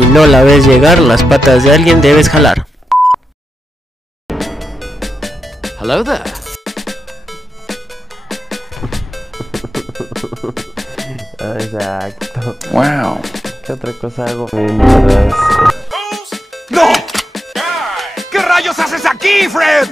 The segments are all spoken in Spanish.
Si no la ves llegar, las patas de alguien debes jalar. Hello there. Exacto. Wow. ¿Qué otra cosa hago mientras... ¡No! ¿Qué rayos haces aquí, Fred?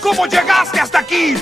¿Cómo llegaste hasta aquí?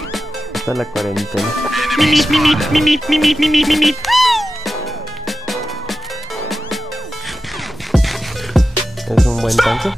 Está la cuarentena? Es un buen tanto.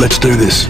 Let's do this.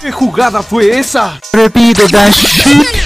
¿Qué jugada fue esa? Repito, dash.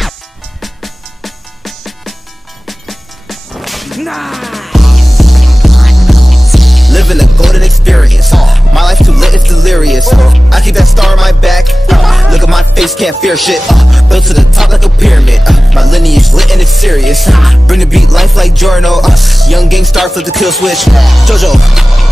Living a golden experience. Uh, my life too lit, it's delirious. Uh, I keep that star on my back. Uh, look at my face, can't fear shit. Built to the top like a pyramid. My lineage lit and it's serious. Bring the beat life like Jorno. Young gang star flip the kill switch. Jojo,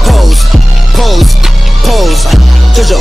pose, pose, pose. Jojo,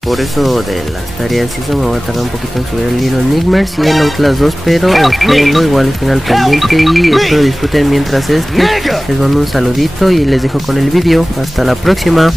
Por eso de las tareas y eso me va a tardar un poquito en subir el Little Nightmares y el Outlast 2, pero espérenlo, igual es final pendiente y espero disfruten mientras este. Les mando un saludito y les dejo con el vídeo. Hasta la próxima.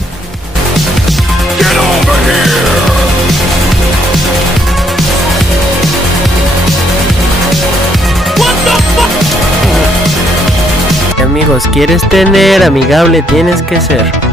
Amigos, quieres tener amigable, tienes que ser.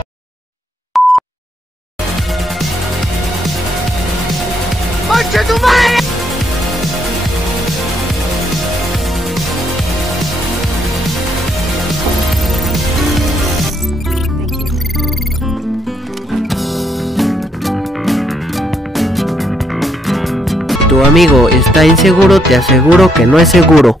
Amigo está inseguro, te aseguro que no es seguro.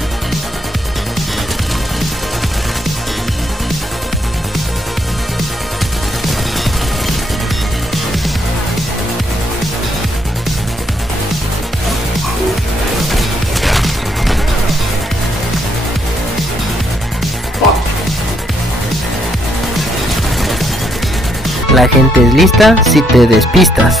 La gente es lista si te despistas.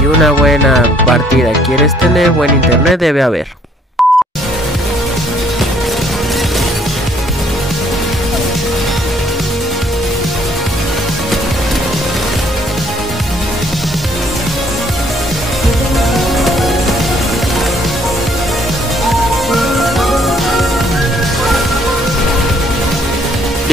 Y una buena partida. ¿Quieres tener buen internet? Debe haber.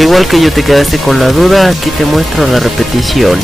Igual que yo te quedaste con la duda, aquí te muestro la repetición.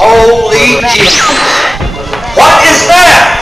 Holy Jesus! What is that?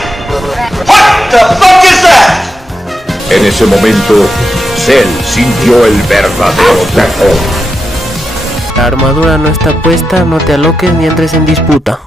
What the fuck is that? En ese momento, Cell sintió el verdadero terror. La armadura no está puesta, no te aloques ni entres en disputa.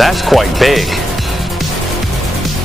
That's quite big.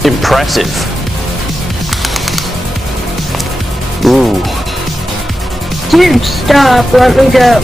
Impressive. Ooh. Dude, stop. Let me go.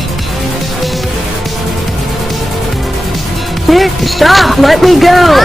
Dude, stop. Let me go.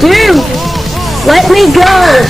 Dude, let me go.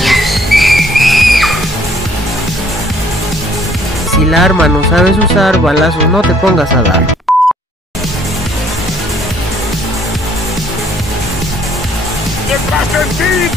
Si la arma no sabes usar, balazos no te pongas a dar.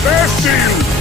De ti,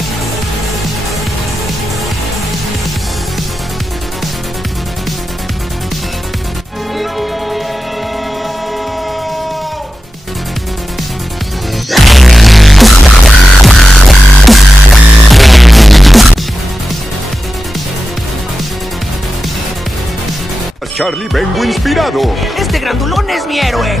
Charlie, vengo inspirado. Este grandulón es mi héroe.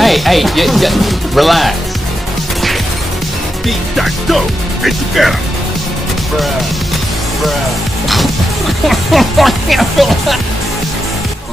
hey, hey, y- y- relax. Tic tac toe, en tu cara.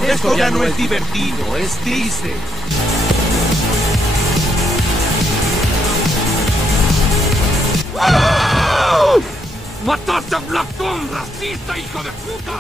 Esto ya no es divertido, es triste. ¡Mataste a Black Tom, racista, hijo de puta!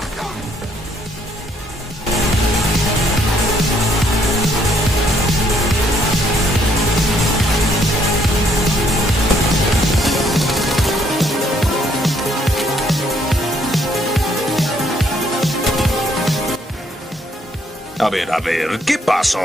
A ver, a ver, ¿qué pasó?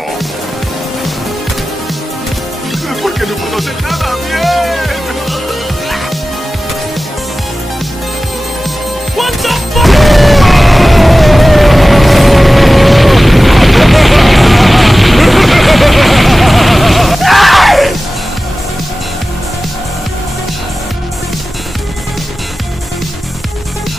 ¿Por qué no puedo hacer nada bien?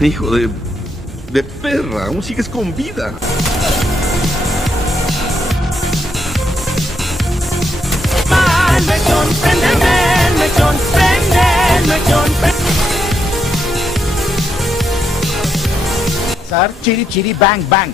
Hijo de... de perra, aún sigues con vida. Chiri chiri bang bang.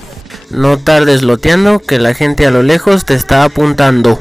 No tardes loteando que la gente a lo lejos te está apuntando.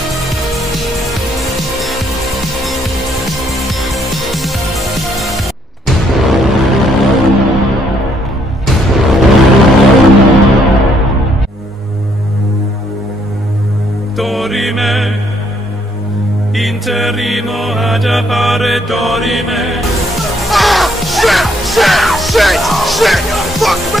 Ah! Shit! Shit! Shit! Shit! Fuck me!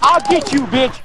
I'll get you, bitch.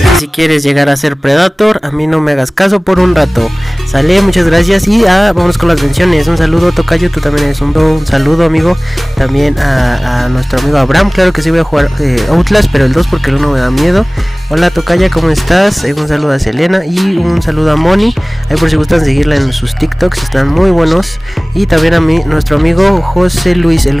Si quieres llegar a ser Predator, a mí no me hagas caso por un rato. Sale, muchas gracias y ah, vamos con las menciones. Un saludo, Tocayo, tú también eres un saludo, amigo. También a, a nuestro amigo Abraham. Claro que sí voy a jugar eh, Outlast, pero el 2 porque el 1 me da miedo. Hola, Tocaya, ¿cómo estás? Eh, un saludo a Selena y un saludo a Moni. Ahí por si gustan seguirla en sus TikToks, están muy buenos. Y también a mí, nuestro amigo José Luis, el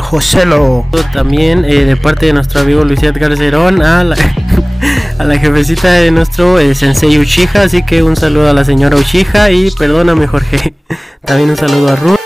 Joselo. También eh, de parte de nuestro amigo Luis Edgar Cerón, a la, a la jefecita de nuestro eh, Sensei Uchiha. Así que un saludo a la señora Uchiha y perdóname, Jorge. También un saludo a Ruth.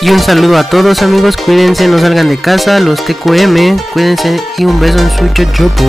Y un saludo a todos amigos, cuídense, no salgan de casa, los TQM, cuídense y un beso en su chochopo.